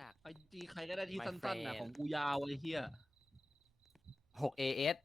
จากไอจีใครก็ได้ที่ My สั้นๆนะ friend ของกูยาวไอ้เหี้ย 6 AS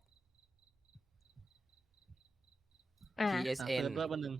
อ่าอะ PSN เปิดด้วยวันหนึ่ง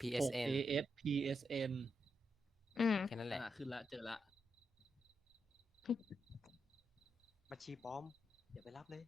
PSN 6 AS PSN อืม แค่นั้นแหละ อะขึ้นละเจอละ บัญชีปลอมอย่าไปรับเลย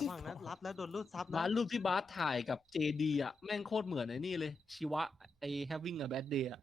ระวังนะรับแล้วโดนรูดซับนะบาสรูปที่บาสถ่ายกับ JD อะ แม่งโคตรเหมือนไอ้นี่เลย ชีวะ ไอ having a bad day อะ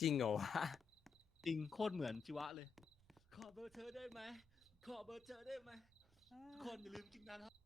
จริงเหรอวะ จริงโคตรเหมือนชีวะเลย ขอเบอร์เธอได้ไหม ขอเบอร์เธอได้ไหมทุกคนอย่าลืมกินน้ำ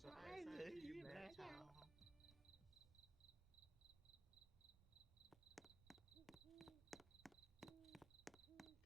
เธอหมดสายเสื้อยิ้มและชาว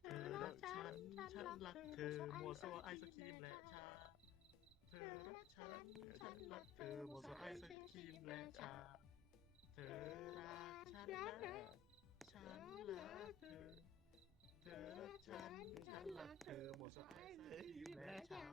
เธอรักฉัน ฉันรักเธอมัวซัวไอศครีมและชา เธอรักฉัน ฉันรักเธอมัวซัวไอศครีมและชา เธอรักฉันและฉันรักเธอ เธอรักฉัน ฉันรักเธอมัวซัวไอศครีมและชา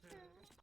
เธอมัว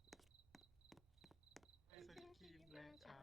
ซัวไอศครีมและชา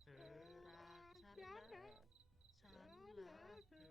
เธอไอศครีมและชา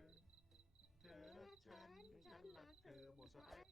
เธอรักฉันและ ฉั